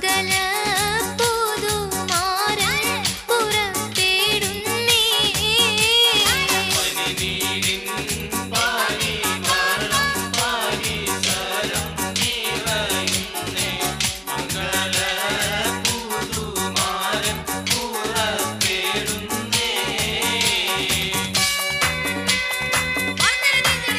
的了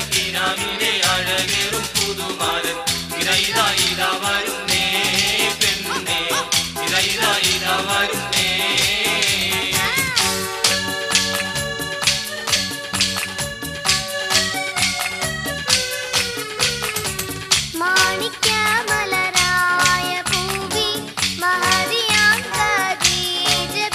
Sakina mine ara